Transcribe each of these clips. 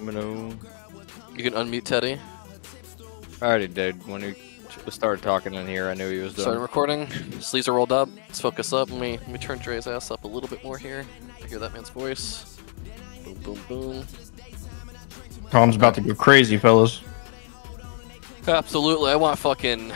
No. You can unmute Teddy. I already did. When he started talking in here, I knew he was Started recording. Sleeves are rolled up. Let's focus up. Let me let me turn Dre's ass up a little bit more here. I hear that man's voice. Boom, boom, boom. Tom's about to go crazy, fellas. Absolutely. I want fucking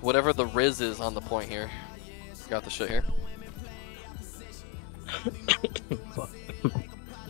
whatever the Riz is on the point here. Got the shit here.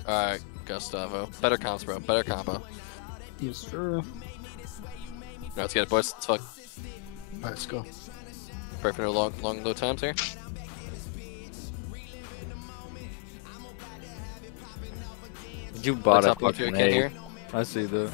Alright, Gustavo. Better comps, bro. Better combo. Yes, sir. Now let's get it, boys. Let's fuck. Let's go. Pray for no long, long low times here. You bought a top fucking Ken here. I see the.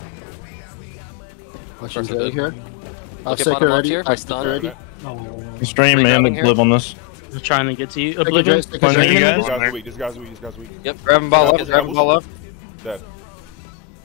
Watching Perfect. Dre here. I'll Look take bottom ready. I'll my take stun. her ready. Stream Wait, and live on this. Just trying to get to you. Take. Oblivion. Take her, Cleansing Dre. you This guys. guy's weak. This guy's weak. This guy's weak. Yep. Grab him ball up. Grab him ball up. Dead.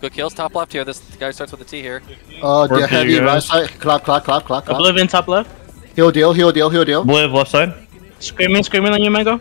Good kills. Top left here. This guy starts with a T here. Uh, Work the heavy right guys. side. Clap, clap, clap, clap, clap. Oblivion top left. Heal deal, heal deal, heal deal. Live left side. Screaming, screaming on you, Mango.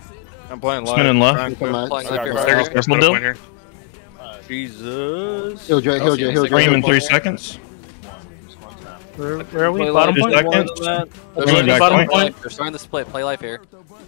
I'm playing live. Spinning left. Trying to- Come on. Flying left got here. Graves. fire There's here. Careful, Jesus. Heal Dre, heal Dre, heal Dre. Stream in three seconds. Where, where are we? Bottom point. Two More seconds. than that. They're Going starting back to bottom point. They're starting to split. Play life here.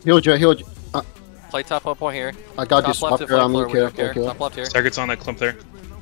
Heal Dre, heal Dre. Play top up point here. I got Top this left if fucker on me. floor, we don't Care, care. care, care. Top left here. Circuits on that clump there.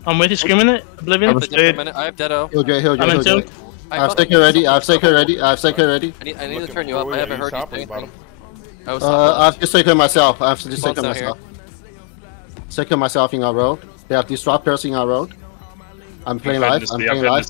I'm with you, screaming it. Oblivion. Cover The different Stayed. minute. I have Deado. Heal Dre, heal Dre, I'm in heal two. I I've fucking- taken ready. I've taken ready. I've taken ready. I need, I need to turn you up. I haven't heard you say anything. I, uh, I have just taken myself. I've just Phone's taken myself. Taken myself in our road. They have disruptors in our road. I'm playing live. I'm playing live.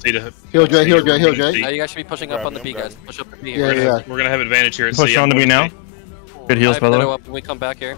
Heal Dre, heal Dre, heal We're Dre. You guys should be pushing up on the B, guys. Push up the B Yeah, here. yeah. We're gonna have advantage here. Push on to me now. Good I heals, by the way. up when we come back here.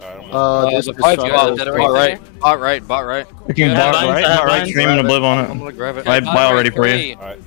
I don't Uh, mind. this the is five bot, have bot right right, there? bot right, bot right. Picking Yeah, bot vines, right, bot right, vines. stream and obliv on I'm it. gonna grab it. I have Bottom bio ready for you. three, Alright.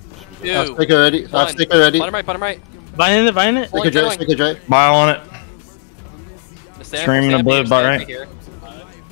should be good. I've Two. taken ready. I've One. taken ready. Bottom right, bottom right. Vine it, vine it. What Take a Dre, doing? take a Dre. Bio on it. Stand- Streaming stand a B, bot right.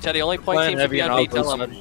Teddy, only point team should be heavy on on B. Tell him.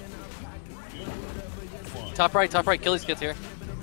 Top right, top right. Killy's kids here.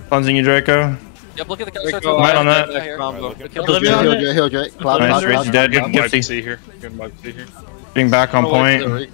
Cleansing you, Draco. Yep, look at the guy Draco, starts with Might a on right that. here. Combo. Kill. Heal Dre, heal it. Dre, heal Dre. Clap, Nice, Rage is dead. Good wiped Gipsy. C here. Getting wiped here. Being back on Oh, point.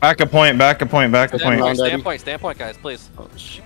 Back a point, back a point, back a point. point, Daddy. stand point, stand point, guys, please. Oh, shit.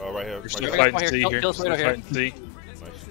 Oh, right here. We're still here. Bring it up fighting. C Kill- here. Still here. fighting C.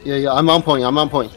Yeah, yeah. I'm on point. I'm on point.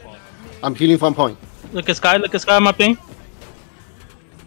I'm healing from point. Look at sky. Look at sky. My ping.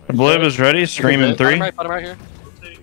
Obliv is ready. Stream in Bottom three. right, bottom right here.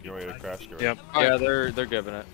Get ready to crash. Get ready. Yep. Yeah, they're they're giving it.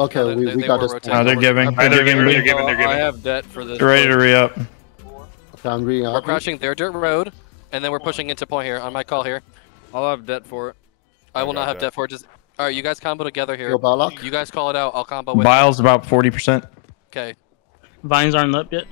Okay, They- we, they- we they got this. rotating. No, they're giving. They're They're giving, they're giving. giving, they're I giving. have debt for this. They're ready to re up. Okay, I'm reading We're up. crouching their dirt road, and then we're pushing into point here on my call here. I'll have debt for it. I will I got not have that. debt for it. Just all right, you guys combo together here. Heal Balak. You guys call it out. I'll combo with. Bile's about 40%. Okay, Vines aren't up yet.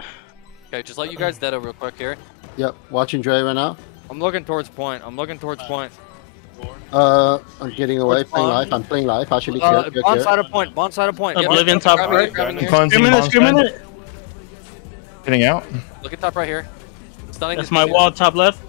okay. Just let you guys dead real quick here. Yep, watching Dre right now. I'm looking towards point. I'm looking towards point. Uh, I'm getting away, What's playing on? live. I'm playing live. Actually, Uh, care, care, bond care. side of point. Bond side of point. Oblivion top right. grab it here. Cleansing Screaming it, bomb screaming side. it. Getting out. Look at top right here. Stunning. That's my dude. wall top left.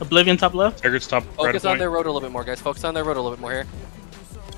Oblivion top left. Circuits top right of Focus on their road a little bit more, guys. Focus on their road a little bit more here.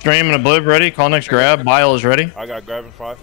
Stream and Obliv ready. Call next grab. Bile is ready. I got grabbing five.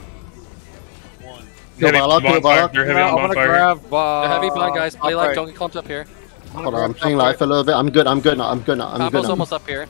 Heal Heavy Balak, heal bonfire. Balak. They're heavy Yeah, on I'm gonna bonfire. grab. The Uh, heavy blind guys. Play top live. right. Don't get clumped up here. I'm Hold on, I'm playing top live a little bit. I'm good. I'm good now. I'm good now. I'm good Combo's now. almost up here.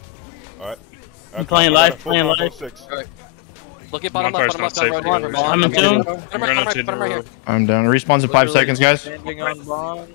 Alright. I'm playing live, playing live. Six. Look at bottom left, bottom left on safe road here. here. I'm in Bottom tune. bottom right, I'm bottom right, bottom right here. I'm down. Respawns in five seconds, guys. Standing on bond.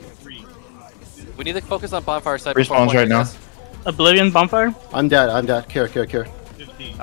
We need to focus on bonfire side. Respawns right now. Oblivion bonfire. I'm dead. I'm dead. Care, care, care.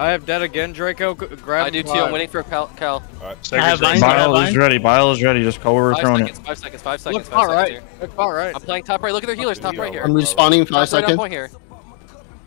I have debt again, Draco. Grab I do too. five. I'm waiting for Cal. Cal. Circuits I have right vines. side. Bile Fine. is ready. Bile is ready. Just call where we're Five throwing seconds. it. Five seconds. Five seconds. Look Five far seconds right. here. Look far right. I'm playing top right. Look at their healers. Top right here. I'm respawning. Top Five right on seconds. point here.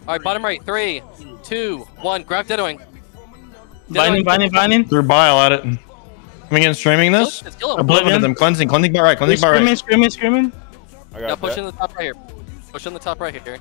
All right, bottom right. Three, two, one. Grab Deadoing. Binding, binding, binding. Threw Bile at it. Coming in, streaming this. Kill, kill him. Oblivion to them. Cleansing. Cleansing by right. Cleansing by Screaming, right. screaming, screaming. I Now got push in the top right here. Push in the top right here.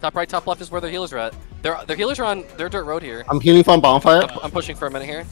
Top right, top left is where their healers are at. Their their healers are on their dirt road here. I'm healing from bonfire. I'm, I'm pushing for a minute here.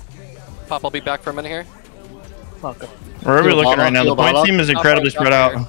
Pop, I'll be back for a minute here. Fuck. Where are we Heal looking right now? The point team is incredibly right, spread out. right.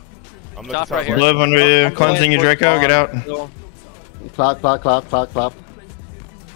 I'm looking Top top right here. Obliv under you. Cleansing you, Draco. Get out. bond still. Clap, clap, clap, clap, clap.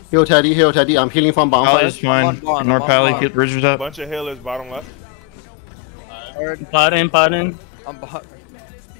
Heal Teddy, heal Teddy. I'm healing from Pally bonfire. is fine. I'm on bond, Ignore Pally. Get Ridgers up. Bunch of healers bottom left. Pot in, pot in. I'm.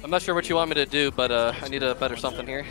I'm not sure what you want me to do, but uh, I need a better something here.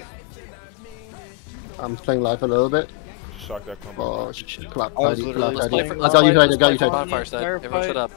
I'm playing live a little bit. Shock that clump. Oh, shit. Clap, I was literally clap, just tidy. Play for, I got you, play- I got you, for tidy. bonfire set. Everyone shut up.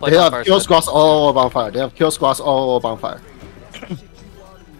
Play They have kill set. squads all bonfire. They have kill squads all bonfire.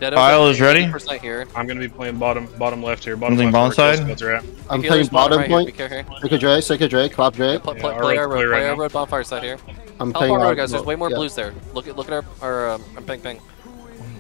Dead File is ready. here. I'm gonna be playing bottom bottom left here. Bottom Something left. where bond kill side? squads are at. I'm playing bottom right point. careful here. Take a Dre, take a Dre, clap Dre. Play, Yeah, play, our play our road, play right our now. road bonfire side here. I'm Help playing our road, guys. There's way more yeah. blues there. Look at look at our our um, our ping ping.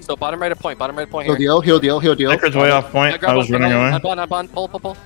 So bottom right of point, bottom right of point Heal here. deal, heal deal, heal deal. Sacred's way off point. grab I was one, running away. I'm on, I'm on. Pull, pull, pull.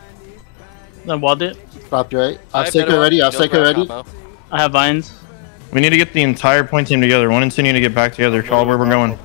I walled it. Clap Dre. I I've have Sacred ready. I've Don't Sacred ready. combo. I have vines. We need to get the entire point team together. One and two need to get back together. Call where we're going.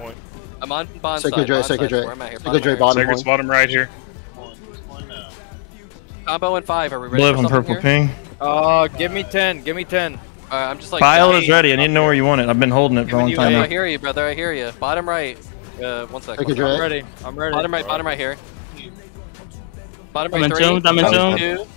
I'm on bond Sacred side. Dre, bond Sacred Dre. where am I here? Sacred Dre bottom Sacred's bottom right here. Combo and five. Are we ready Bliv for on purple here? ping. Uh, give me 10. Give me 10. Alright, I'm just like. File is ready. I need to know where you want it. I've been holding it for a long time I now. a- hear you, brother. I hear you. Bottom right. Uh, one sec. Take a sec. I'm ready. I'm ready. Bottom right. Bottom right here. Bottom I'm right. in Three. two. I'm in Bottom two. two.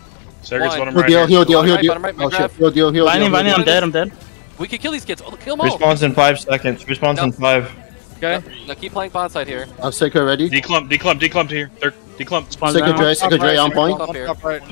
Sacred's One. bottom Heal right deal, here. heal deal, Bottom heal deal. bottom right, my Oh shit, grab. heal deal, heal Vining, deal. vining, heal I'm dead, I'm dead. We could kill these kids. Oh, Kill them all. Respawns in five seconds. Respawns in five. Okay. Now keep playing bond side here. I'm Sacred ready. Declump, declump, declump here. They're declump. Spawn Sacred down. Dre, Sacred Dre on point. Top right.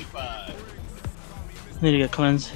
Need to get cleansed.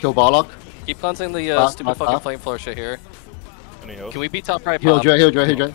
Kill Barlock. Keep cleansing the uh, Top, stupid top, fucking top. flame floor shit here. Any? Can we beat top right? Heal Pop? Dre, heal Dre, heal Dre.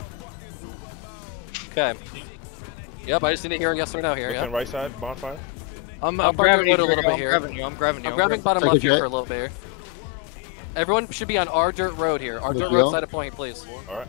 Okay. Yep, I just need to hear a yes or no here. Looking Yeah. right side, bonfire. I'm, I'll I'm grabbing you. a little bit I'm here. grabbing you. I'm grabbing you. I'm grabbing bottom left here for a little bit here. Everyone should be on our dirt road here. Our dirt road side of point, please. Alright.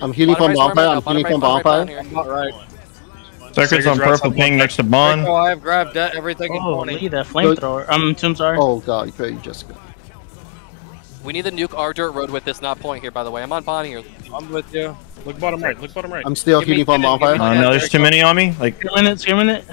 I'm healing from bonfire. I'm bottom healing from bonfire. bottom I'm not right. Sacred's on purple ping next to Bond. Draco, I have grabbed that, everything in Oh, 20. look that flamethrower. Um, I'm Tomb sorry. Oh god, you crazy Jessica. We need to nuke our dirt road with this not point here, by the way. I'm on Bonnie here. I'm with you. Look bottom right. Look bottom right. I'm still Give me healing from 10, give me bonfire. Uh, no, there's too many on me. Like, Screaming it, screaming it.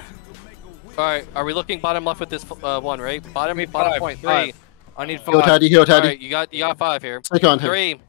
Alright, are we looking bottom left with this uh, one, right? Bottom, me bottom five. Three. five. I need Heal five. Teddy, heal Teddy. Alright, you got you got five here. Take on him. Three,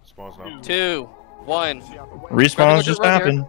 two, one. respawns just right here. happened.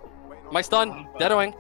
My stun, deadoing.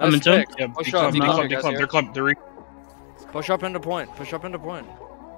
I'm in two. Yeah, Push up. declump, declump, guys, They're clump. They're, re- Push up into point. Push up into point.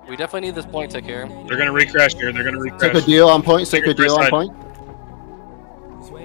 We definitely need this point tick here. they're gonna recrash here. They're gonna recrash. Sacred recrash. deal on point. Sacred Sacred deal on point.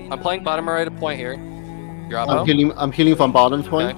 I'm playing bottom right of point here. You're up. I'm healing. I'm healing from bottom point.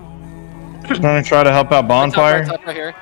Trying to try to help out Bonfire. Top right, top right here.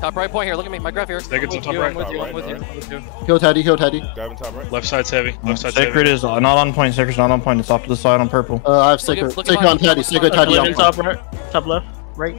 Top right point here. Look at me. My graph here. Sacred's on With top you, I'm right. with you. I'm with you. I'm with you. Heal Teddy, heal Teddy. Grabbing top right. Left side's heavy. Left side's Sacred heavy. is not on point. Sacred's not on point. It's off to the side on purple. Uh, I have sacred. Sacred on Teddy. Sacred Teddy on point. top right, top left, right.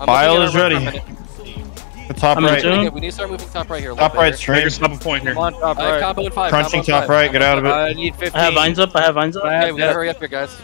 I'm File looking at is ready. For a minute. The top I'm right. Okay, we need to start moving top right here. Top right straight. stream. Sacred's top of point here. I'm on top I have right. combo and five. Crunching combo top five, right. Get out of it. I need 15. I have vines up, I have vines up. I have Okay, we gotta that. hurry up here, guys.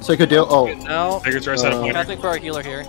Sacred deal. Oh, Now, Sacred's right side of Uh, point here. Nothing for our healer here.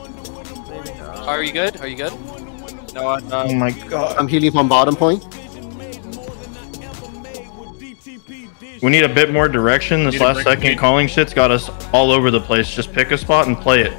Are you good? Are you good? no, I, Oh uh, my god. I'm healing from bottom point. We need a bit more direction. This last second need- calling shit's got us all over the place. Just pick a spot and play it.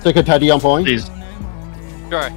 Sacred Teddy on point. Please. Sure.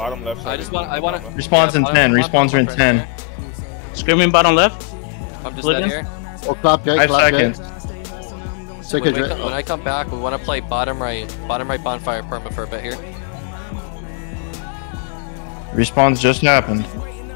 Bottom left side. I just want. I want to. Respawns in 10. Respawns are in 10. Screaming bottom left. I'm just Living. dead here. Oh, clap J, Five clap seconds. Sacred When, we J. when I come back, we want to play bottom right, bottom right bonfire perma for a bit here. Respawns just happened.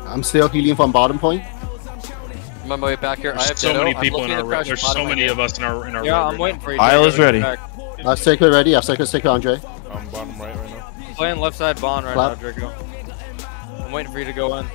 I'm still healing from bottom point. I'm on my way back here. I have so Ditto. many people in looking our to row. crash There's so many here. of us in our in our yeah, row I'm right waiting for you. Isle Draco, is ready. back. Uh, I have sacred ready. I have sacred sacred Andre. I'm bottom right right now. Playing left side bond right Clap. now, Draco. I'm waiting for you to go in.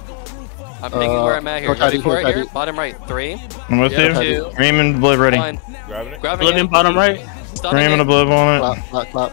I'm thinking Uh, where I'm at here. go You ready tidy, for it here? Bottom right. Three, I'm with Yeah, you. two, Dream and Bliv ready. one. Grabbing it. Grabbing Living bottom right. Stunning Dream and a it. On it. Clap, clap, clap.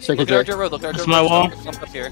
Sacred Look at our road. Look at our That's my road. wall. Up here.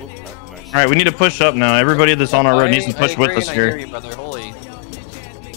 All right, we need to push up now. Everybody that's on our road needs to I push with us and I hear here. you,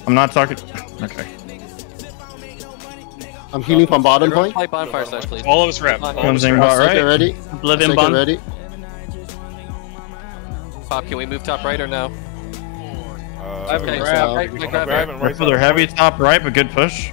I'm not talking. Okay. I'm healing from bottom Everyone point. play bonfire side, please. All of us rep. All of Cleansing rep. bot right. ready. Living Sacred ready. Pop, can we move top right or no? Uh, I have a Okay, grab. so right, I'm grab right they're heavy top right, but good push.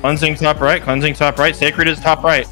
Cleansing top right. Cleansing top right. Sacred is top right.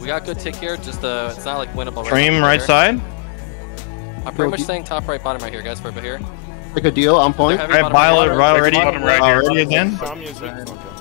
We got good tick here. Just uh, it's not like winnable. Dream now, right side. I'm pretty much saying top right, bottom right here, guys, for a bit here. Sacred deal on point. Heavy All right, bottom right, Violet, bottom right. Violet ready. Bottom right here. ready again. Sound. Okay.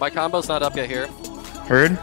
My combo's not up yet here. Heard.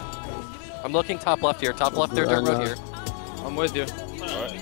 I'm looking top left here. Top left there, dirt road here. I'm with you. Alright.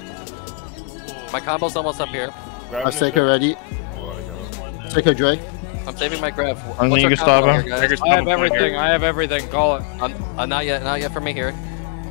My combo's almost up here. Grabbing I it. have sacred ready. I got it. Sacred J. I'm saving my grab. I'm What's thinking our Gustavo. here, I have everything. I have everything. Call it. Um, uh, not yet, not yet for me here.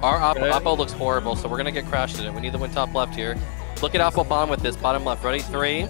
Our op- Okay. oppo looks horrible, so we're gonna get crashed in it. We need to win top left here. Look at oppo bottom with this bottom left. Ready? Three,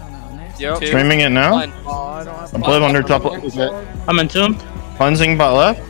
Yep. two, Streaming it now. one. Oh, I don't have I'm playing under top. Okay. I'm in tomb. Cleansing bot left.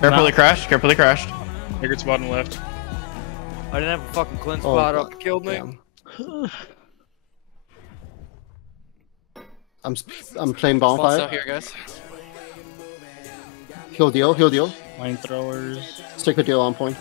Carefully No. crashed. Carefully crashed. Tigers bottom left. I didn't have a fucking cleanse Oh, spot up. Killed me. I'm I'm playing bonfire. out here, guys. Heal deal, heal deal. Flamethrowers. Stick a deal on point.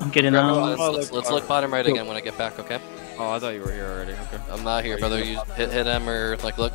I'm getting Grab out. Let's, let's, let's look bottom right again when I get back, okay? Oh, I thought you were here already. Okay. I'm not here, brother. You hit hit him or like look.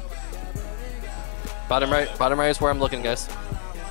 Bottom right, bottom right is where I'm looking, guys.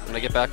When I get back.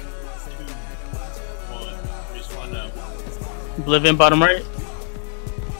Oblivion bottom right.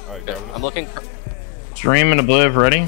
Alright, Okay, I'm looking. Stream and obliv ready.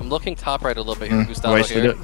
I'm looking top right a little bit here. Mm, Gustavo wasted here. it.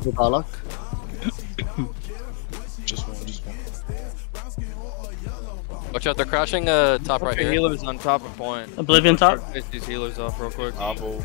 Watch out, they're crashing uh top right Okay, here. healers on top of point. Oblivion top. Face these healers off real quick. Oppo.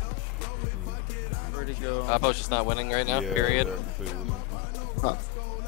Where'd he go? Oppo's just not winning right now. Yeah, period. they're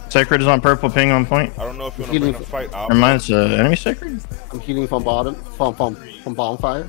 Sacred is on purple ping on point. I don't know if you want to bring a fight Or Oppo. mine's uh, enemy sacred. I'm healing from bottom, from from from bonfire.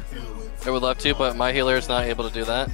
I would love to, but my healer is not able to do that.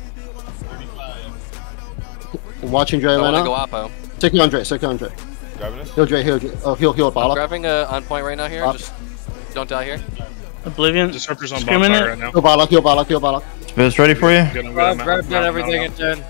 I'm watching Dre I right want to go now. Oppo. Second Andre, second Andre. Grabbing this? Heal Dre, heal Dre. Oh, heal heal I'm grabbing uh, on point right now here. Up. Just don't die here. Oblivion. Disruptor's on Screaming bonfire it. right now. Heal Balak, heal Balak, heal Balak. Spit's ready for you. Good, I'm good, Grab, I'm out, grab I'm that out, everything I'm in 10.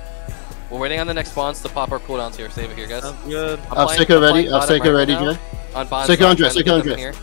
We're waiting on the next spawns to pop our cooldowns here. Save it here, guys. Sounds good. I'm I've playing- I'm ready. playing I've bottom second right ready, now. Dre. On bond Second side, Andre, trying to second get Andre. in here.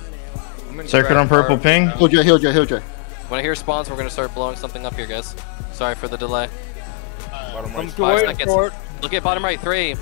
I'm in Sacred grab on purple ping. Heal Dre, heal Dre, heal Dre. When I hear spawns, we're gonna start blowing something up here, guys. Sorry for the delay. Bottom right. Five seconds. for. Look at bottom right. Three,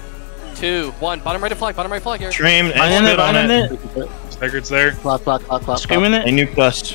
two, one. Bottom right to flag. Bottom right flag here. Stream and I'm in it. on I'm in it. It. There. Clap, clap, clap, clap. Screaming They it. nuked us.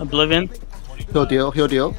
Oblivion. Heal deal, heal deal.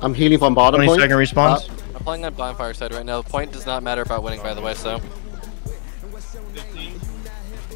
I'm healing from bottom 20 point. second response. Uh, I'm playing on bonfire side right now. The point does not matter about winning, by the way. So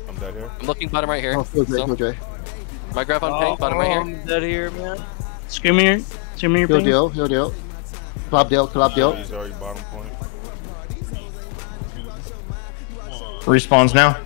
I'm dead here. I'm looking bottom right here. Oh, heal Dre, So, heal my grab on pink, bottom right Oh, here. I'm dead here, man. Screaming your. Screaming your Heal ping. deal, heal deal. Clap deal, clap deal. He's already bottom point. Respawns now.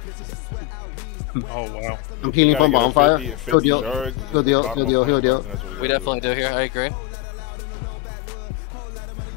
Oh wow. I'm healing from get a bonfire. 50 Heal deal. Zerg, Heal deal, bottom heal deal, point. heal deal. We definitely do here. I agree.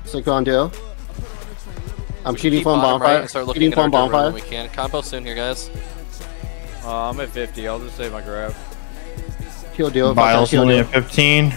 Second deal. I'm healing from bottom right bonfire. start looking Healing from bonfire. we can. Combo soon here, guys. Uh, I'm at 50. I'll just save my grab. Heal deal. if I can Biles only deal. at 15.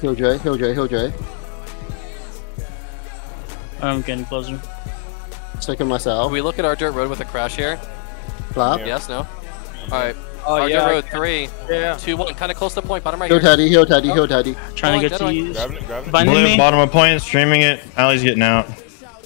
Heal Dre, heal Dre, heal Dre. I'm getting closer. Second Can myself. we look at our dirt road with a crash here? Clap. Yeah. Yes, no? Alright. Oh, our yeah. dirt road, three, Yeah. two, one. Kind of close to the point. Bottom right Heal here. Teddy, heal Teddy, heal oh. Teddy. Trying Oh, to get dead to on. you. Grabbing it, grabbing it. Blue me. bottom of point. Streaming it. Ali's getting out.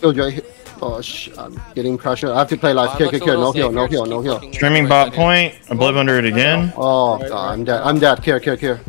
Heal Dre. Oh, sh I'm getting pressure. I have to play live. Bond Kill, looks kill, kill. No heal, no here. heal, no keep heal. Streaming bot right side here. point. Under it again. Oh, God, I'm dead. I'm dead. Care, care, care.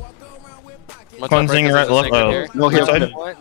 I'm Cleansing right right 'cause low. Oh. No heal.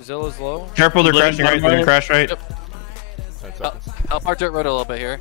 Zilla's low. Careful, they're Oblivion crashing right. bottom They're gonna crash right. Yep. 10 Help, seconds. help our dirt road a little bit here.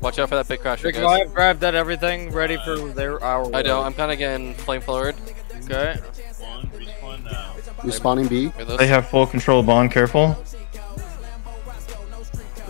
Watch out for that big crash here, Rick, I guys. have grabbed that everything ready for their our. I know, I'm kind of getting flame forward. Okay. Respawning B. They have full control of bond. Careful.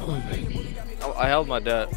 I, I held my debt.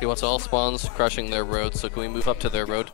He wants all spawns crushing their road, so can we move up to their road?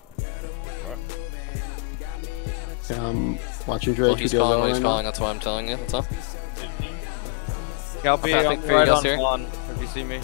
Um, watching Dre. Well, to he's the calling other what he's right now. calling, that's why I'm telling you. What's up? I'll be Okay, I I'm think for you right guys on here. spawn if you see me.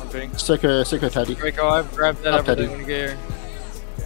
I'm ping. Second, second Teddy. Draco, I've grabbed that Up, Teddy. everything when you get here.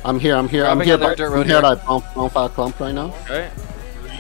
I'm here. I'm here. I'm here. another by- dirt I'm road here. here. Like bomb, bonfire clump right now. Okay.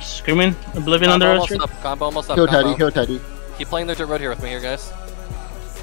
Screaming. Oblivion Combo under almost us. up, combo almost up, Heal Teddy. combo. Heal Teddy. Keep playing their dirt road here with me here, guys.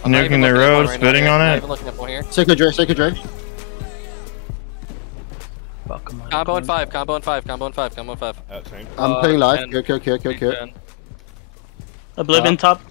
I'm not Nuking even their looking at road. right Spitting here. on it. even looking at one Dre. Second Dre. Fuck, come on. Combo and five, combo and five, combo and five, combo and five. At same. I'm Uh, playing live. ten. Kill, kill, kill, kill, kill. Ten. Oblivion top.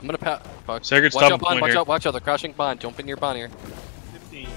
I'm gonna pat. Fuck. Sacred's Watch top out, bond, watch here. out, watch out. They're crashing bond. Jump in your bond here.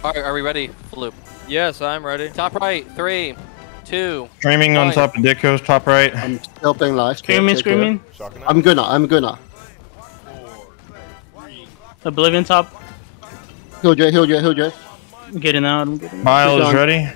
Alright, are we ready? Loop. Yes, I'm ready. Top right, three, two. Streaming on top of Ditko's top right. I'm still playing live. Screaming, Take screaming. Shocking I'm good now. I'm good now. Oblivion top. Heal J, heal J, heal J. I'm getting out. I'm getting out. Miles Down. ready.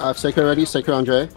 I have Seiko ready. Seiko on J.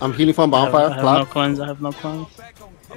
I'm healing from I have, bonfire. I have no Clap. cleanse. I have no cleanse.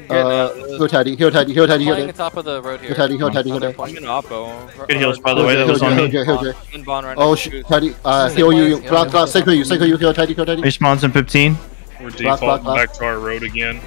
Uh, heal Teddy. Heal Teddy. Heal Teddy. Heal Playing the Teddy. top of the road here. Heal Teddy. Heal Teddy. Heal Another Teddy. I'm point. in Oppo. Good heals, by the way. J, That was J, on heal me. J, heal J. In Bond Oh now. shit, Teddy. Uh, heal you. Clap, clap. Seiko you. Seiko you. Heal Teddy. Heal Teddy. Respawns in 15. We're Block, block, defaulting back to our road again.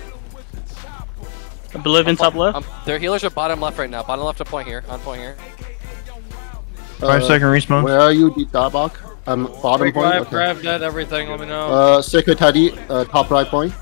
Oblivion top left. Um, their healers are bottom left right now. Bottom left to point here. On point here. Five Uh, second respawn. Where are you, Deep Darbok? Um, bottom Quick point. grab, Okay. grab that, everything, let me know. Uh, Seiko Teddy. Uh, top right point.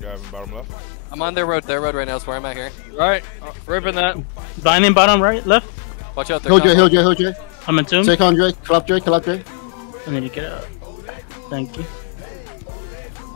Gavin, bottom left. I'm on their road. Their road right now is where I'm at here. right, uh, ripping that. Binding bottom right, left. Watch out. They're Heal J, coming. heal J, heal J. I'm in tomb. Take on J. Clap J, clap J. I need to get out. Thank you.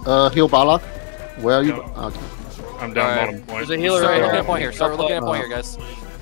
Uh, heal Balak. Where are you? Yeah. Okay. I'm down Alright. bottom point. There's a healer Start right looking here. at point here. Start looking at point here, guys.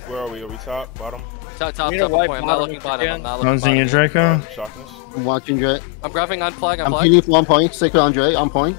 Where are we? Are we top, bottom? Top, top, top point. I'm not looking bottom. I'm not looking Cleansing you, bottom. Draco. Shockness. I'm watching J. I'm grabbing on flag. I'm flag. healing for one point. Seiko on J. On point.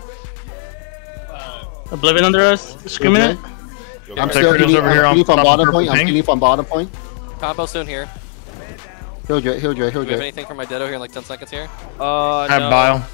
Oblivion under us. Screaming it. I'm still Sacred healing, over here I'm on from bottom point. I'm ping. healing from bottom point. Combo soon here. Heal J, heal J, heal Do we have anything for my Deado here in like 10 seconds here? Uh, I have. Bile.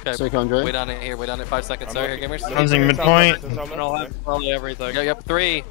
Okay. Seiko on J. Wait on it here. Wait on it. Five seconds. Sorry, here, gamers. Cleansing midpoint. And I'll have probably everything. Yep, yep. Three.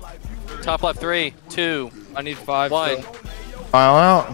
Top left. Three, two, I need five. one. still. File out.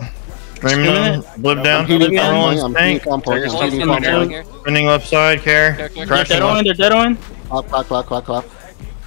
Streaming Screaming them. Blib I'm down. healing from Oblivion. point. Rolling I'm healing tank. from point. Trigger's I'm One's healing coming from down point. here. Spinning left side, care. Crashing dead on. left. They're dead on. Clap, clap, clap, clap, clap.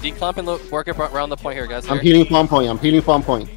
Declump and look, work it around the point here, guys. I'm Here. healing from point. I'm healing from point.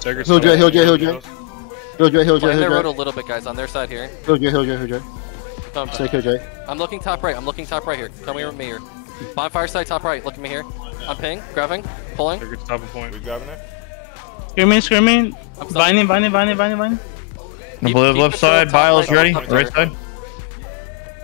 Sacred's Heal J, top. heal J, heal J. Heal J, heal J, Playing their road a little bit, guys. On their side here. Heal J, heal J, heal J. Come, Seiko J. I'm looking top right. I'm looking top right here. Come here with me here. Bonfire side, top right. Look at me here. I'm ping, grabbing, pulling. Sacred's top of point. We grabbing it? Screaming, screaming. Binding, binding, binding, binding, binding. The Keep- blib keep left side. Bile's right, ready. Right right. side.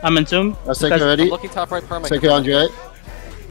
I'm in tomb. Uh, Seiko Guys, I'm ready. looking top right perma. Seiko on J.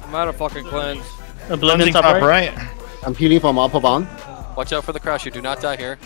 I'm out of fucking cleanse. Oblivion Cleansing top, top right. right. I'm healing from upper bound. Watch out for the crash. You do not die here.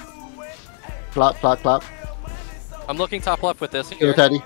Clap, clap, clap. I'm looking top left with this. Heal Here. Teddy.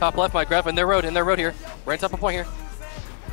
Top left, my grab in their road, in their road here. Right top of point here.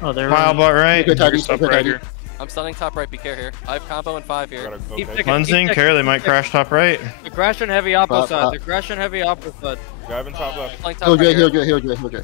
Oh, they're Mile butt right. Seiko Teddy. Sacred's top right Teddy. here. I'm stunning top right. Be care here. I have combo in five here. Gotta, Keep okay. ticking. Cleansing, Keep care. They might crash top right. They're crashing heavy oppo side. uh, They're crashing heavy oppo side. Gavin, top left. Playing top Heal right J, heal here. J, heal J, heal J.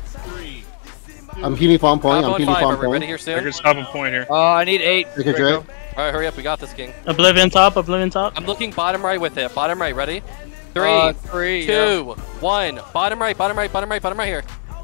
I'm healing from point. I'm in healing five. Are from ready point. here soon? Sacred's top of point here. Uh, I need eight. Seiko J. Draco. All right, hurry up. We got this, King. Oblivion top, Oblivion top. I'm looking bottom right with it. Bottom right. Ready? Three, Uh, three. yeah. one. Bottom right. Bottom right. Bottom right. Bottom right here.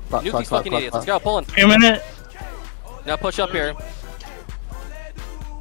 Clap, Nuke clap, these clap, fucking clap, idiots. Let's clap. go. Pulling. Screaming it. Now push up here.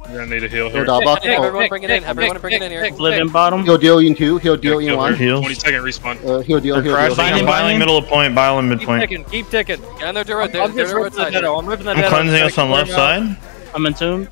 You're gonna need a heal Heal here. Darbok. Hey, Oh, everyone bring it in. Have everyone bring it in here. Oblivion bottom. Heal deal in two. Heal deal Heal in one. here. Heals. 20 second respawn. Uh, heal deal, They're heal deal. crashing. Binding, I'm biling binding. middle of point. Bile in Keep ticking. Keep ticking. Yeah, and they're direct. I'm, They're, I'm they're just direct ripping the side I'm ripping the I'm cleansing us on left side. I'm in tomb.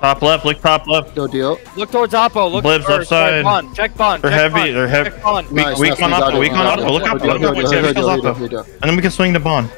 Top left. Look top left. Heal deal. Look towards Oppo. Look Blibs or, left side. Bond. Check Bond. They're check heavy, Bond, they're heavy. check Bond. Weak, Nice, weak nice, on we got Oppo. Weak we on got. Oppo. Look Heal up. Look up. deal, Check heal check deal, heal deal, Oppo. And then we can swing the bond.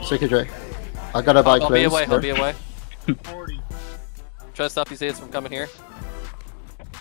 Seiko J. I got a bike I'll be away. I'll be away. Try to stop these idiots from coming here.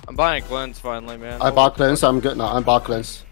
I'm buying cleanse finally, man. I bot cleanse. I'm good now. I'm bot cleanse.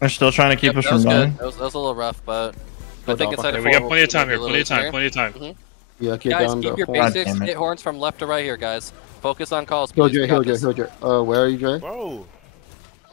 They're still trying to keep Yep, us from was dying. That was, that was a little rough, but I think job. inside Okay, we got plenty of time here. Plenty of time. Plenty of time. Mm-hmm. Yeah, keep Guys, down keep the your horn. Basics. damn. Hit horns from left to right here, guys. Focus on calls. Heal please. J, We heal got J, this. heal J. Uh, where are you, J? Whoa.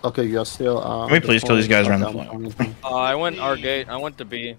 Okay, you're still. Um, Can we please kill these guys around the flank? Uh, I went R gate. I went to B.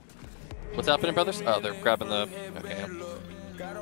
What's happening, brothers? Oh, they're grabbing the. Okay. I'm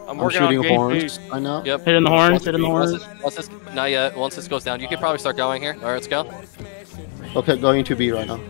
I'm working on shooting gate horns B. know. Yep. Hitting the horns, hitting the once horns. this- once this- not yet. Once this goes down, you can probably start going here. All right, let's go. Okay, going to B right now.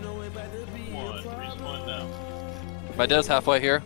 My dad's halfway here.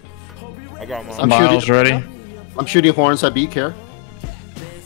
I got I'm. Miles shooting- ready. I'm shooting horns at B. Care.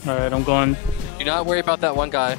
All right, I'm going. Do not worry about that one guy.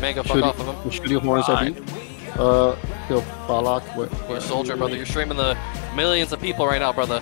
Mango, fuck Shooting, off of him. I'm shooting horns at B. Uh, kill Balak. Where, You're a soldier, brother. You're streaming the millions of people right now, brother.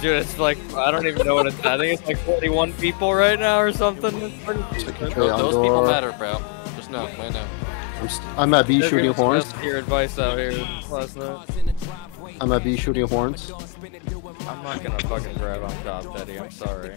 Dude, it's like I don't even know what it's. I think it's like 41 people right now or something. It's pretty decent. Okay, Those, on people matter, bro. Just know, I know. I'm, st- I'm at B shooting horns. S-tier advice out here last night. I'm at B shooting horns. I'm not gonna fucking grab on top, Teddy. I'm sorry.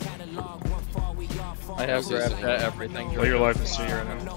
I have I'll see you grabbed at everything. Play your life and see right now.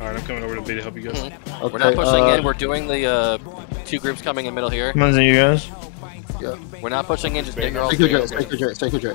Alright, I'm coming over to B to help you guys. Mhm. Okay, We're not pushing uh, in. We're doing the uh, two groups coming in middle here. Cleansing you guys. We're not pushing in. Just get your all Seiko three. J, Seiko J, Seiko J.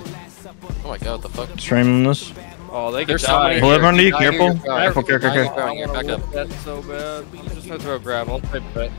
Oh my god, what the fuck? Streaming this. Oh, they There's could so die. many Blib here. under you, careful. Careful, careful, careful. Back up. That's so bad. You just have to throw a grab. I'll play bet.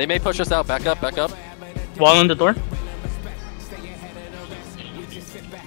They may push us out. Back up, back up. Wall on the door.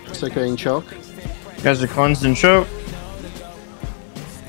Seiko in choke. You guys are cleansed and choke.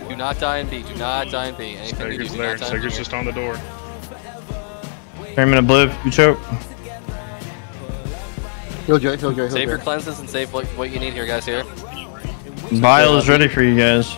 Do not die in B. Do not die in B. Anything Sager's do there. not die in B. Sager's just on the door. Streaming a blib. You choke. Heal J, heal J, heal Save your cleanses and save what, what you need here, guys. Here. Bile is ready for you guys.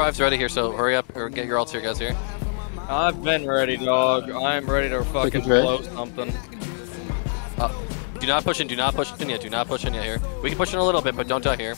Group five's ready here, so hurry up or get your ults here, guys. Here. I've been ready, dog. I'm ready to fucking blow something. Uh, do not push in. Do not push in yet. Do not push in yet here. We can push in a little bit, but don't die here.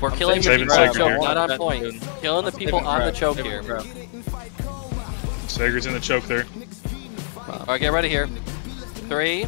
We're killing the people on Sager choke, here. not on Saving point. Sager. Killing the people Saving on the choke saving here. grab. Sager's in the choke there. Alright, get ready here. Three,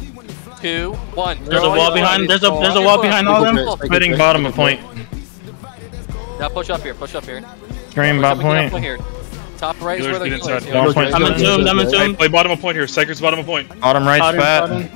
two, one. There's a wall behind. There's a there's a wall behind all of them. Seiko J, Hitting bottom of point. Now push up here. Push up here. Stream Push bot up and get up point. here. Top right is Healers, where get they're inside. killing. Point. I'm entombed. I'm Hey, entombed. play bottom of point here. Sager's bottom of point. Bottom right's Bottom, fat. bottom.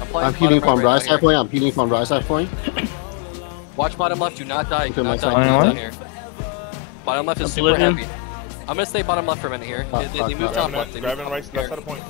I'm, playing I'm healing bottom from right right side point. I'm healing from right side point. Watch bottom left. Do not die. Do not die. not Anyone? here. Bottom left is super heavy. I'm gonna stay bottom left for a minute here. They, they, they move top left. They grabbing right, left left side of point.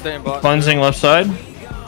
Staying bot. Cleansing left side.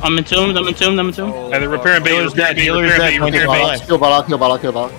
I'm entombed. I'm entombed. I'm entombed. Oh, Hey, they're repairing oh, B. Healer's Repairing dead, B. healer's Repairing dead, B. pointing Repairing bottom. B. Kill Balak, kill Balak, kill Balak.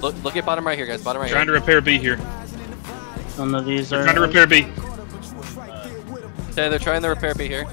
Look, look at bottom right here, guys. Bottom right here. Trying to repair B here. None of these are. Trying to repair B. Okay, they're trying to repair B here.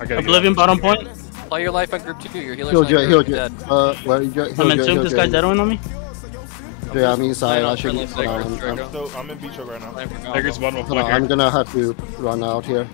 I gotta Oblivion bottom point. Play your life on group two. Your healer's Heal not J, here. heal You're J. dead. Uh, where you J, I'm heal J, entombed. heal This guy's J. dead on me. J, I'm inside. Playing I on should. friendly hold Sacred on, I'm- straight I'm- up. So I'm in B choke right now. Playing for combo. Sager's bottom of hold on, point I'm here. gonna have to run out here.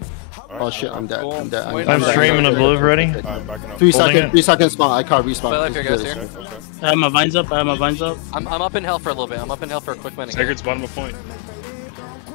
Alright, Oh shit, I'm dead. I'm dead. Wait, I'm Right. streaming a blue ready. I'm backing up. Three Holding seconds. it. Three seconds spawn. I can't respawn. Play life guys. This Okay, okay. I have my vines up. I have my vines up. I'm, I'm up in hell for a little bit. I'm up in hell for a quick minute. here. Sager's bottom of point.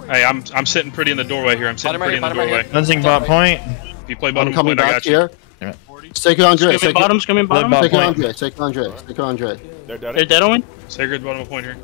Hey, I'm I'm sitting pretty in the doorway here. I'm sitting Bottom right pretty in the here, right doorway. Cleansing bot point. If you play I'm bottom coming point, I back got you. here. Damn it. Take Andre. Screaming Take it. bottom. Screaming bottom. Take. Andre. Take Andre. Take Andre. They're dead. They're dead. dead on me. Sager's bottom of point here.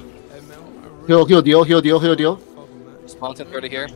Heal, heal, deal, heal, deal, heal, deal. Sponson 30 here.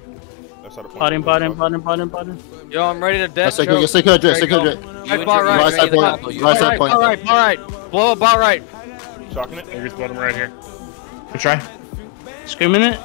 Left side of point. Bottom, bottom, bottom, bottom, bottom. Yo, I'm ready to death Let's take choke. it, take it, Andre. There Take you it, go. Andre. You Right, and bot right. Right side point. Right side point. alright, alright. Blow up bot right. Shocking it. Sager's bottom right here. Good try. Screaming it.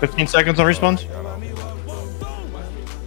15 seconds on respawns. I know.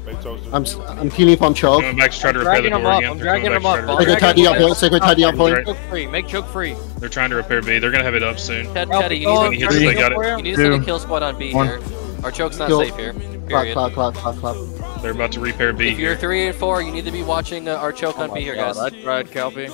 Fake toast. I'm s- I'm healing from choke. Going back to try to repair the Dragging him door up, again. I'm dragging back him to up. try to I'll Take repair a tidy up up. point. Take a tidy up point. Choke free. Make choke free. They're trying to repair B. They're gonna have it up soon. Teddy, you need, to, hits you it, they got it. need to send a Two. kill squad on B One. here. Our choke's not Kill. safe here. Clap, Period. clap, clap, clap, clap. They're about to repair B If you're here. three and four, you need to be watching uh, our choke on B here, guys. God, I tried, Calpy.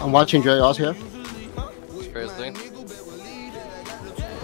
I'm watching J Oz here. Seriously.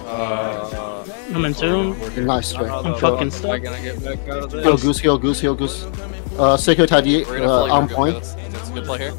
Uh, I'm entombed. Nice, J. I'm fucking Am I stuck. gonna get back out of Heal goose, heal goose, heal goose. Uh, Seiko tidy uh, on point. That's, that's a good play here.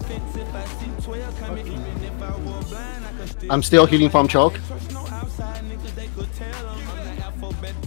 I'm still healing from choke.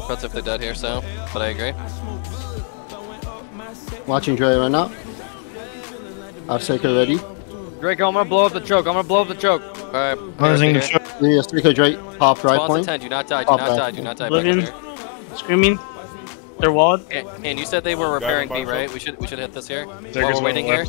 Depends if they're dead here, so. But I agree. Watching J right now. I have Seiko ready. Draco, I'm gonna blow up the choke. I'm gonna blow up the choke. Alright. Cleansing the here. choke. Yeah, Seiko J top right Spawns at point. 10. Do not die. Do Top not die. Do not die. Back Oblivion. Screaming. They're walled. And, and you said they were repairing B, right? We should we should hit this here. Sager's While we're bottom waiting here.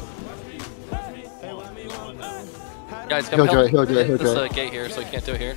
Guys, come Heal help J, heal J, hit heal this J. uh, gate here, so you can't do it here.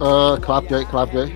Uh, clap J, clap J.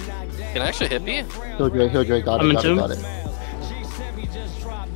Can I actually hit B? Heal J, heal J. Got I'm it, got it, two. got it.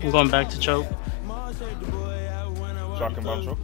I'm going back to choke. Shocking bomb choke.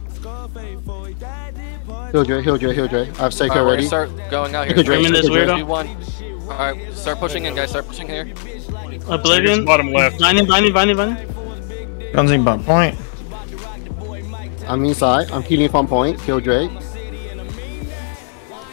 Heal J, heal J, heal J. I have Seiko we're ready. start going out here. a drink, Three, take a two, drink. one. Alright, start pushing in, guys. Start pushing here. Oblivion. bottom left. Vining, vining, vining, vining. Cleansing bot point. I'm inside. I'm healing from point. Kill J.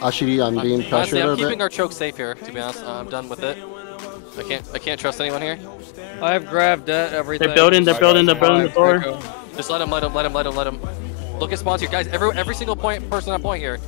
Actually, I'm being pressured Honestly, a I'm keeping bit. our choke safe here. To be honest, Uh, I'm done with it. I can't. I can't trust anyone here. I have grabbed that, everything. They're building. They're building. They're building the door. Just let him. Let him. Let him. Let him. Let him. Look at spawns here, guys. Every every single point person on point here.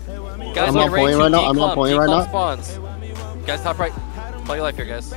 Guys, I'm on on range point two, right now, I'm on declump, point right now. Spawns. Guys, top right. Play your life here, guys.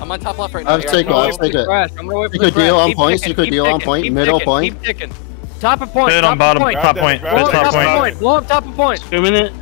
I'm on top left right now. have here. Seiko, I have Secret Seiko. crash. I'm gonna wait for deal on Keep point, ticking, secret keep deal on point, middle point. Keep ticking. Top of point. Mid top on bottom, point. top point. that, Blow grab Mid up top top point. point. Blow up top of point. Screaming it.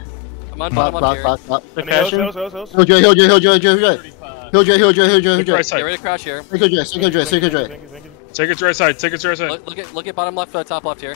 I'm on Back, bottom back, left here. back, back. They're Any hills, crashing. hills, hills, hills? Hill J, Hill J, Hill J, Hill J, Hill J. Hill J, Hill J, Hill J, Hill Look J. right Get side. ready to crash here. Seiko J, Seiko J, Seiko J. Thank you, thank you. Sacred's right side. Sacred's right side. Look, look at look at bottom left, uh, top left here.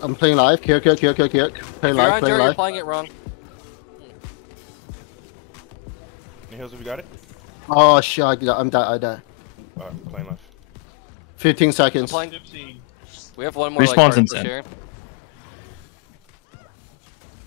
I'm playing live. Kill, kill, kill, kill, kill. Playing If you're live, on playing Joe, you're live. playing it wrong. Any hills if you got it? Oh shit, I died. I'm dead. I died. Alright, playing life. 15 I'm seconds. playing. We have one more like, Respawn's hard in push 10. here.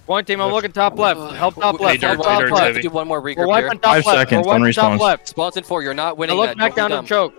Point team, I'm looking top left. Help top left. Dark, Help top Dark, left. do one more We're regroup here. top Five left. seconds We're on wiping top left. Spawns in four. You're not Now winning look that. back Don't down be to dumb. choke.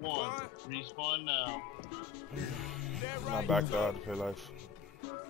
One. Respawn now. Not back to play life.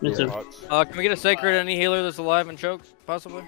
Me too. Uh, can we get a sacred any healer that's alive and choke, possibly?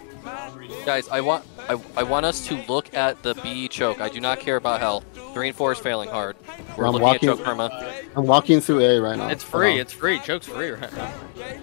Guys, I want I, I want us to look at the B choke. I do not care about hell. Three and four is failing hard. We're I'm looking walking- at choke karma. I'm walking through A right now. It's free. It's free. Choke's free right now.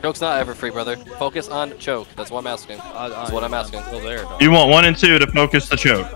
Choke's not ever free, brother. Focus on choke. That's what I'm asking. That's what I'm asking. Still there. You want one and two to focus the choke.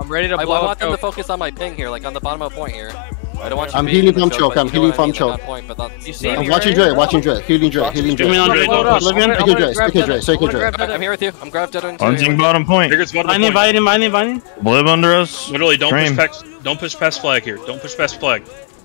I'm ready to I, I blow want up them to focus on my ping here, like on the bottom of point here. I don't want you I'm healing from choke, I'm healing what I mean, from choke. on point, but that's- You see no. me I'm watching Dre, watching Dre, healing Dre, healing Dre. on Dre, Load don't up. push. I'm gonna- I'm your Dre, grab your Dre, I'm take your Dre. I'm here with you. I'm grabbed dead on Cleansing bottom point. Sacred's bottom Binding, point. binding, binding, binding. Blib under us. Literally, don't push past. Don't push past flag here. Don't push past flag.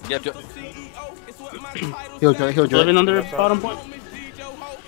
Yep, yep. Heal Dre, heal Dre. Living under bottom point.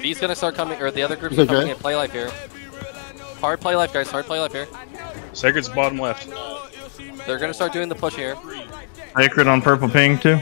B's gonna start coming, or the other groups Okay, are coming in. Play life here. Hard play life, guys. Hard play life here. Sacred's bottom left. They're gonna start doing the push here. Sacred on purple ping too.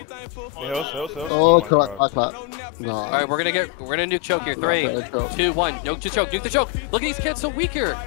Hills, hills, hills? Oh, my clap, God. clap, clap. No. All right, we're gonna get, we're gonna nuke choke here. Three, Okay, choke. two. Nuke to choke. Nuke the choke. Look at these kids so weak here.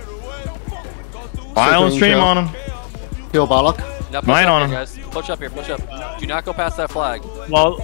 Violent stream intel. on him. Heal Balak. Now push Mine up on here, him. guys. Push up here. Push up. Do not go past that flag. Well,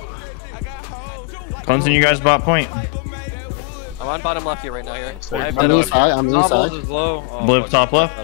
Cleansing you guys bot point. I'm on bottom left here right now. Here. I have I'm dead on inside, I'm inside. is low. Oh, Blib fuck. top left.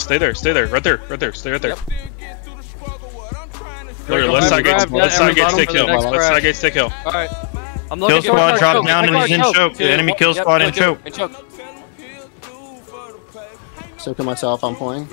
Stay there. Stay there. Right there. Right there. Stay right there. Yep. Clear. Grab- Left side grab gates. Left side every gates bottom take for the kill. next Left crash. side gates take kill. All right. I'm Kill squad for drop down and he's in choke. choke. The enemy kill squad in choke. And choke. Myself, I'm playing.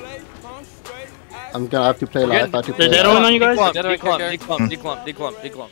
I'm gonna have to play We're live. I have to They're play dead live. on you guys? Declump, Dead on declump, Gary. declump, declump, declump, declump.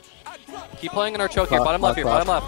Keep playing in our choke here. Bottom left here. Bottom left.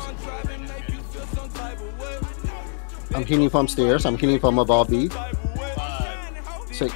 I'm healing from stairs. I'm healing from above B. Six.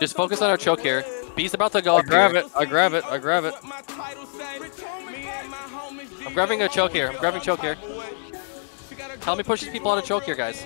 Just focus on our choke here. B's about to go I grab here. it. I grab it. I grab it. I'm grabbing a choke here. I'm grabbing choke here. Tell me push these people on a choke here, guys.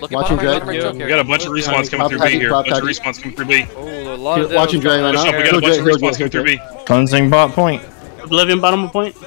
Look at Watching bottom right, Drake. bottom right Yeah. choke We got a bunch of respawns coming through B here. clap, Bunch of clap. respawns coming through B. Oh, a lot of Watching devils Dre right coming now. We got a bunch of Dre, respawns coming through heal B. Cleansing bot point. Oblivion bottom point. See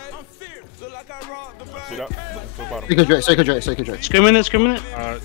that? Go bottom. Second Dre, second Dre, Dre. Screaming it, screaming it. Uh,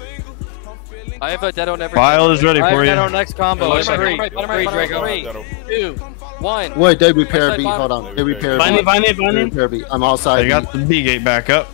I have a dead on every. File is ready I for have that you. on next combo. Bottom It's right, three. bottom right, bottom right, Three, right, Draco. three. Two, one. Wait, they repair Right B. side Hold bottom. on. They repair B. Binding, binding, They binding. repair B. I'm outside. They got the B gate back up.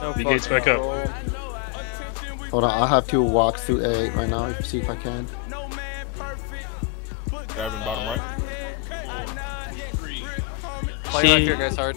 No B gates back up. Hold on. I have to walk through A right now. See if I can. Grabbing bottom right. Play right here, guys. Hard.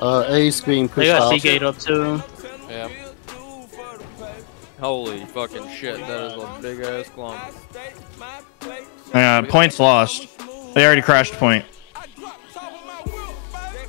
Uh, A screen They pushed got. C gate up too. Yeah. Holy fucking shit. That is a big ass clump. Uh, points lost. They already crashed point.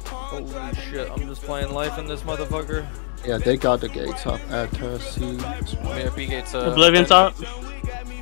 Holy shit. I'm just playing life in this motherfucker. Yeah, they got the gates up at uh, C. I mean, B gates. Uh, Oblivion top.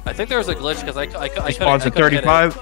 I think there was a glitch because I, I, I, I couldn't. Spawns I at couldn't 35.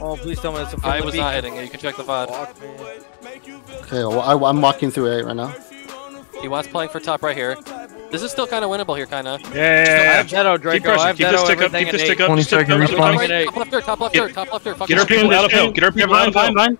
Oh, please tell me it's a I friendly was beacon. not hitting it. You can check the VOD. Okay, well, I, I'm walking through A right now. He wants playing for top right here. This is still kind of winnable here, kind of. yeah, yeah, yeah, I have Shadow Keep Draco. I pressing. Keep this Shadow stick up. Keep this stick up. 20 Stick respawn. Top, Fucking top left third, top left Get- third, top left third. Get our it. people out of hill. Scream, Get our people out Bind, of bind, hill. bind.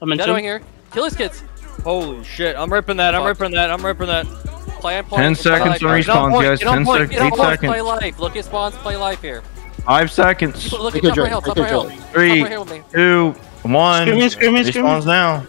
I'm in Shadowing here. Kill his kids. Holy shit. I'm ripping that. I'm ripping that. I'm ripping that. Play on point. 10 seconds life to on respawns, guys. 10 seconds. Get on 8 point, seconds. play life. Look at spawns, play life here. 5 seconds. Look at Take a top right hill, top right hill. Three, right hill with me. 2, 1. Screaming, screaming, screaming. Respawns now.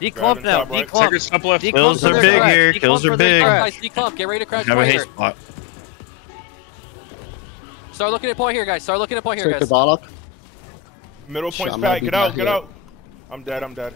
Declump Grabbing now. top right. Declump. Sacred's top left. Declump Kills are big crash. here, Declump kills are big. crash. Guys, declump. Get ready to crash Have a point haste spot. Start looking at point here, guys. Start looking at point here, Sacred guys. Bollock. Middle Shit, point's I'm back. Get out, get here. out. I'm dead, I'm dead.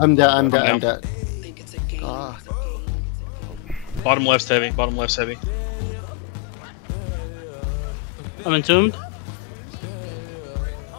I'm dead. I'm dead. down. I'm dead. God. Bottom left's heavy. Bottom left's heavy. I'm entombed.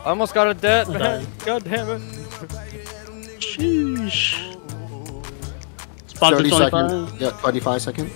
I almost got a debt, I man. died. God damn it. Sheesh. Spawn 30 25. seconds. Yeah, 25 seconds.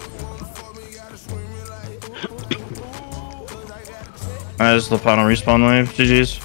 That is the final respawn wave. GG's.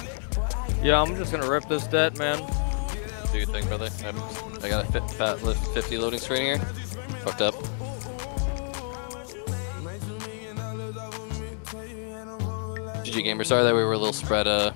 Yeah, I'm just gonna rip this debt, man. Do your thing, brother. I'm, I got a fit, fat lift 50 loading screen here. Fucked up. GG gamer, sorry that we were a little spread uh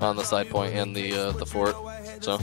on the side point and the uh, the fort. So